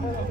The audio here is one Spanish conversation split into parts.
Thank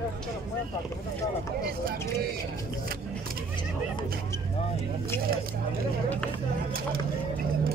you.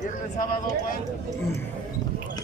Viernes, sábado,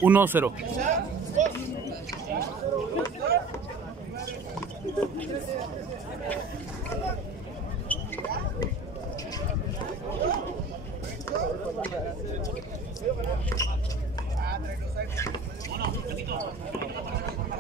Bueno,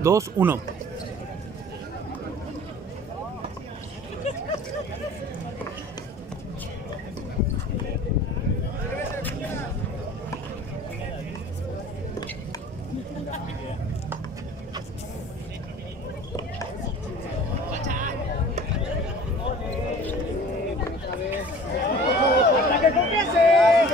2, 1.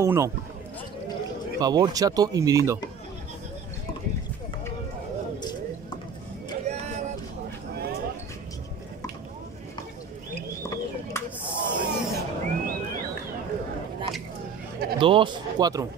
Uno. Favor, Chato y Mirindo. Dos, cuatro.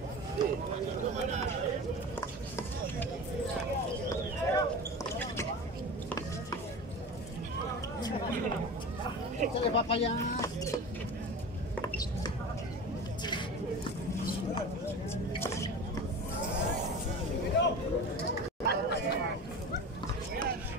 Échale para allá.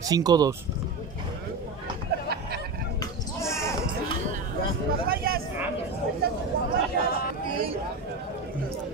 Cinco, dos.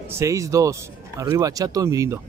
Seis, dos. Arriba, Chato y Mirindo.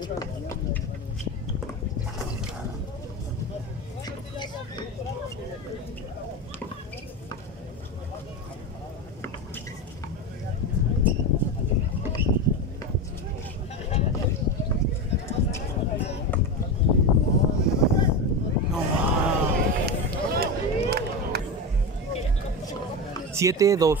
Siete, dos.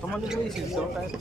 Tómale, güey, si se va a caer.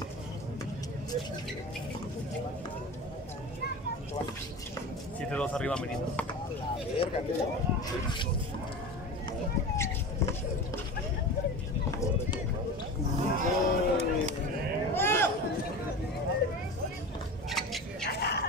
7-2 arriba Mirindo.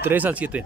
Tres al siete.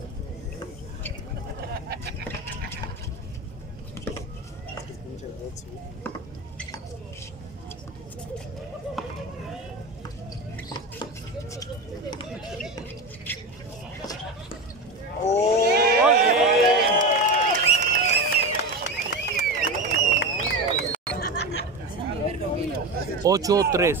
Ocho tres.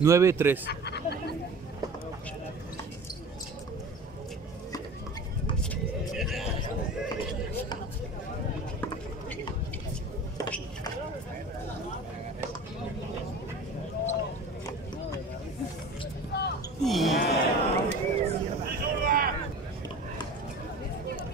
Nueve tres.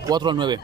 Cuatro al nueve.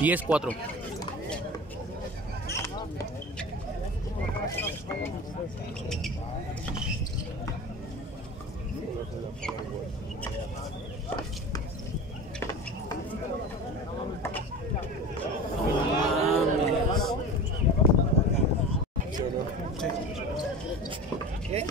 Diez cuatro.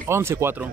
Once cuatro.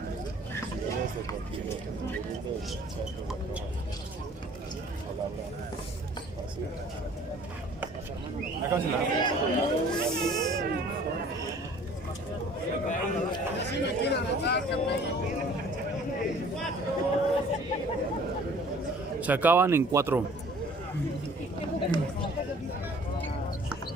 Se acaban en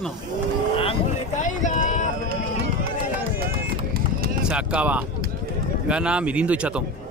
No. Se acaba. Gana Mirindo y Chato.